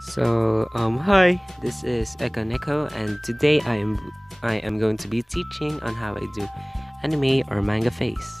So, um, hi, this is Eco Neko, and today I am I am going to be teaching on how I do anime or manga face.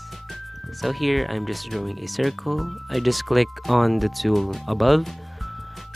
So here I'm just drawing a circle. I just click on the tool above,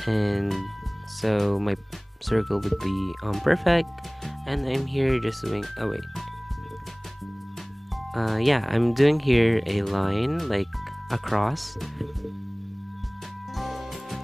and so my circle would be um perfect. And I'm here just doing. Oh wait. Uh, yeah, I'm doing here a line like across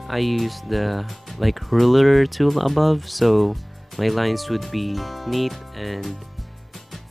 I use the like ruler tool above so my lines would be neat and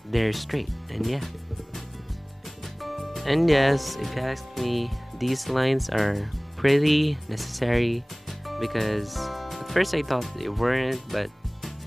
they're straight and yeah. And yes if you ask me these lines are pretty necessary because at first I thought they weren't but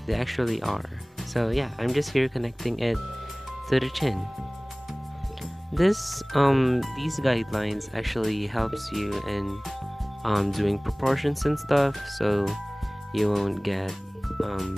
they actually are. So yeah I'm just here connecting it to the chin. This um these guidelines actually helps you in um, doing proportions and stuff so you won't get um,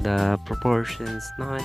the proportions not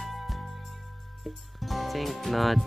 I think not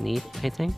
neat I think.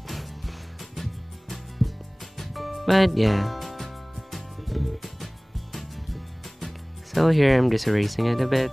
But yeah. So here I'm just erasing it a bit.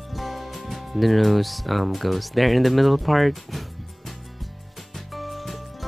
The nose um, goes there in the middle part.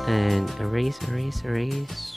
And erase erase erase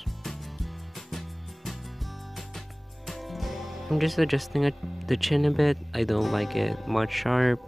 I'm just adjusting the chin a bit. I don't like it much sharp.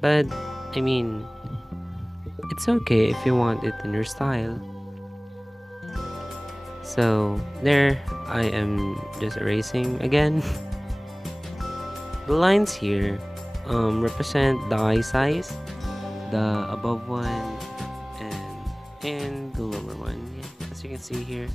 But, I mean, it's okay if you want it in your style. So, there, I am just erasing again. the lines here um, represent the eye size, the above one, and, and the lower one, yeah, as you can see here.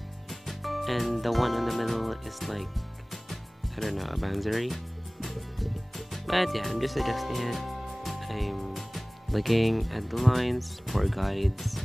And the one in the middle is like I don't know, a boundary. But yeah, I'm just adjusting it. I'm looking at the lines for guides.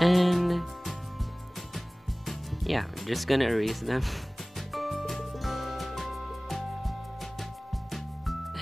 And yeah, I'm just gonna erase them.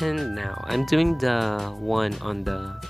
and now I'm doing the one on the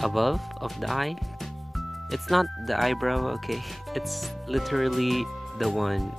above of the eye. It's not the eyebrow, okay? It's literally the one,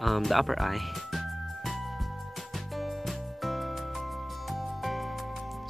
um, the upper eye.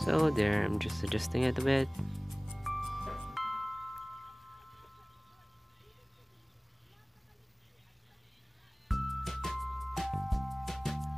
So there, I'm just adjusting it a bit.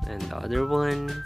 And the other one.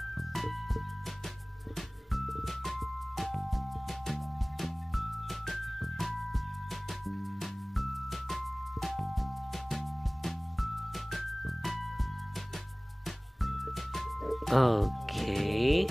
Okay.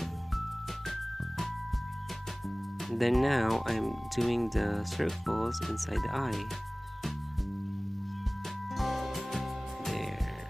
Then now I'm doing the circles inside the eye. There.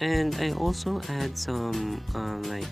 And I also add some uh, like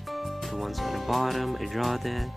the ones on the bottom, I draw that.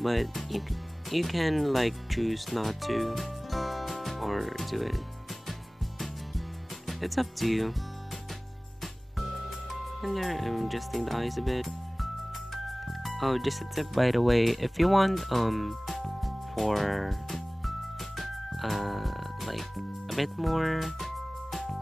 But you, you can like choose not to or do it. It's up to you. And there, I'm adjusting the eyes a bit. Oh, just a tip by the way, if you want um for uh like a bit more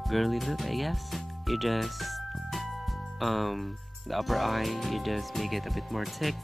girly look, I guess, you just um the upper eye, you just make it a bit more thick.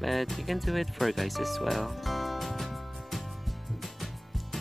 But you can do it for guys as well.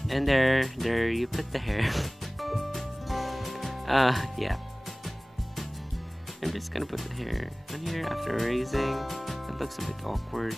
And there, there you put the hair. uh, yeah. I'm just gonna put the hair on here after erasing. It looks a bit awkward.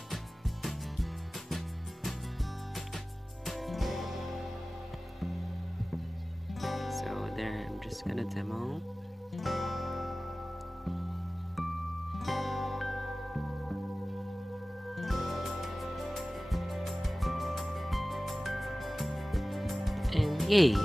So there, I'm just gonna demo. And yay!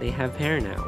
They have hair now.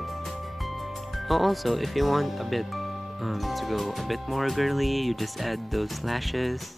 Oh, also, if you want a bit um, to go a bit more girly, you just add those lashes.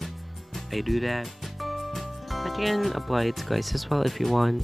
I do that. But you can apply it to guys as well if you want.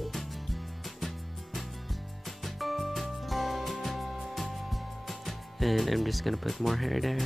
And I'm just gonna put more hair there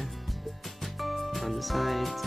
on the sides.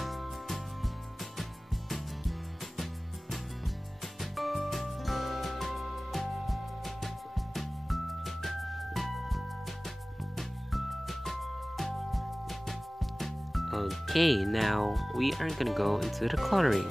Okay, now we are gonna go into the coloring.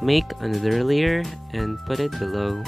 Make another layer and put it below.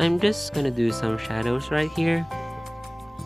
I'm just gonna do some shadows right here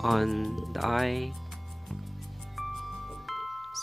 on the eye.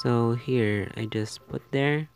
So here, I just put there.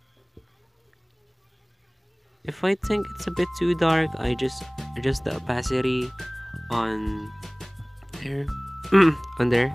If I think it's a bit too dark, I just adjust the opacity on there, on there.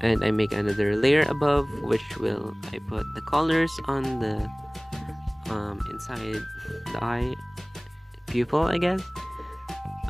And I make another layer above, which will I put the colors on the um, inside the eye pupil, I guess.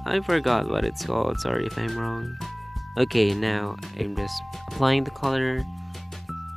I forgot what it's called. Sorry if I'm wrong. Okay, now I'm just applying the color.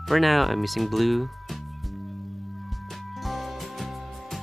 For now, I'm using blue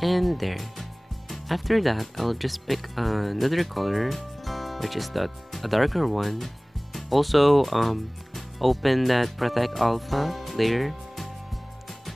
and there after that I'll just pick another color which is the a darker one also um, open that protect alpha layer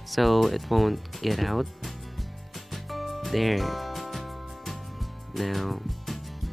so it won't get out there now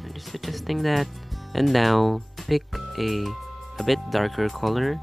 I'm just adjusting that and now pick a a bit darker color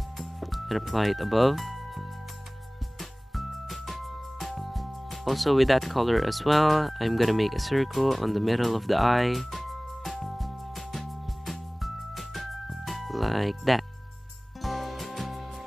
and apply it above Also with that color as well, I'm gonna make a circle on the middle of the eye. Like that.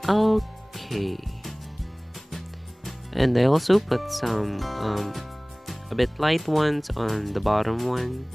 Okay. And I also put some um, a bit light ones on the bottom one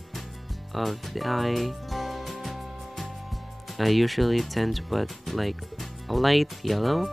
of the eye. I usually tend to put like a light yellow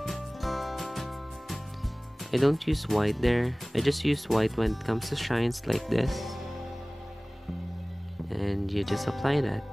I don't use white there. I just use white when it comes to shines like this. And you just apply that.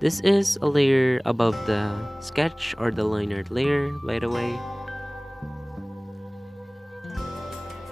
This is a layer above the sketch or the liner layer, by the way.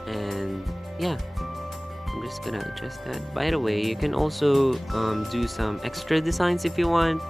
And yeah, I'm just gonna adjust that. By the way, you can also um, do some extra designs if you want.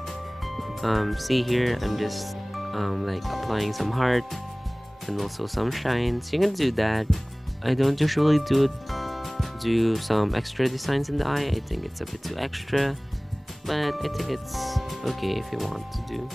Um, see here, I'm just um, like applying some heart and also some shines you can do that i don't usually do do some extra designs in the eye i think it's a bit too extra but i think it's okay if you want to do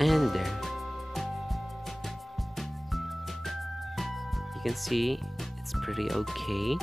and there you can see it's pretty okay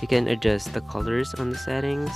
you can adjust the colors on the settings,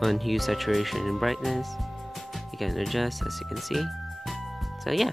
on hue, saturation, and brightness. You can adjust as you can see. So yeah,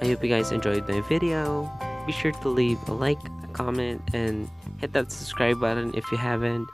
I hope you guys enjoyed my video. Be sure to leave a like, a comment, and hit that subscribe button if you haven't.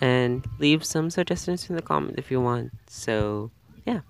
And leave some suggestions in the comment if you want. So yeah,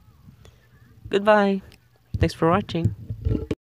goodbye. Thanks for watching.